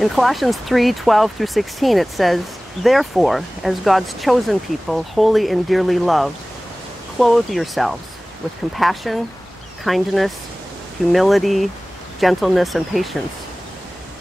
In Colossians 3 12 through 16, it says, Therefore, as God's chosen people, holy and dearly loved, clothe yourselves with compassion, kindness, humility, gentleness, and patience.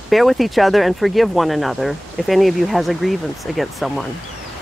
Bear with each other and forgive one another if any of you has a grievance against someone.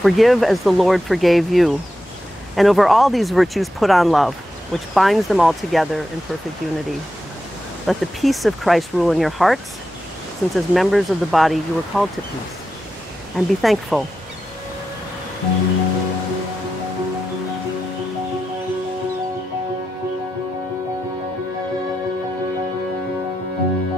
Forgive as the Lord forgave you. And over all these virtues, put on love, which binds them all together in perfect unity. Let the peace of Christ rule in your hearts, since as members of the body you were called to peace. And be thankful.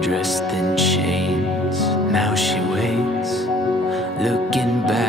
dressed in chains. Now she waits, looking back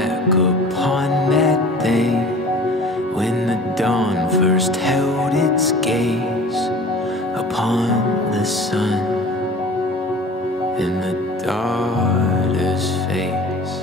daughter's face.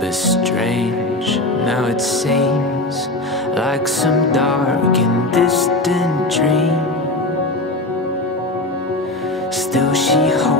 But strange, now it seems like some dark and distant dream. Still, she hopes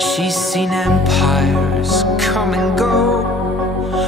She's seen empires come and go.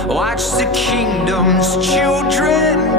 Watch the kingdom's children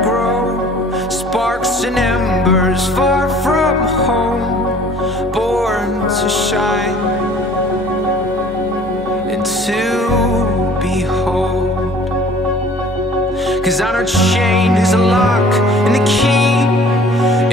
Cause on our chain is a lock, and the key.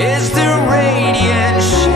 Is the radiant see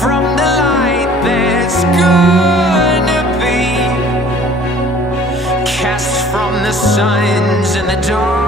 from the light that's gonna be cast from the sons and the daughters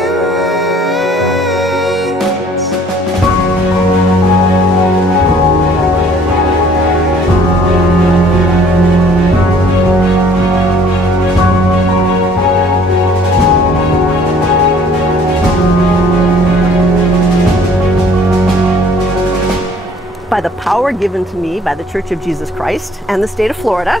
power given to me by the Church of Jesus Christ and the state of Florida,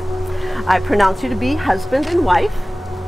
I pronounce you to be husband and wife,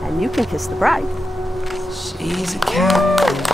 and you can kiss the bride. She's a captive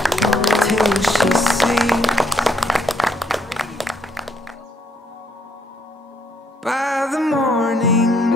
till she sees by the morning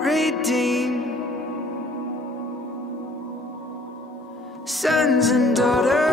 redeemed sons and daughters.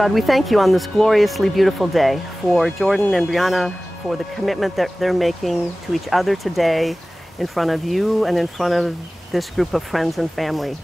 God, we thank you on this gloriously beautiful day for Jordan and Brianna, for the commitment that they're making to each other today in front of you and in front of this group of friends and family.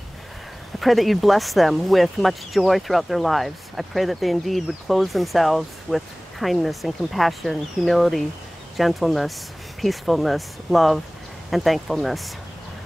I pray that you'd bless them with much joy throughout their lives. I pray that they indeed would clothe themselves with kindness and compassion, humility, gentleness, peacefulness, love, and thankfulness.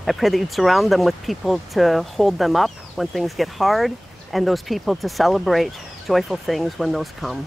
I pray that you'd surround them with people to hold them up when things get hard and those people to celebrate joyful things when those come.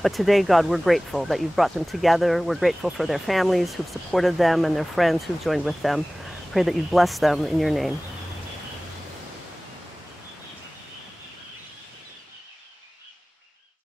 But today, God, we're grateful that you've brought them together. We're grateful for their families who've supported them and their friends who've joined with them. Pray that you bless them in your name.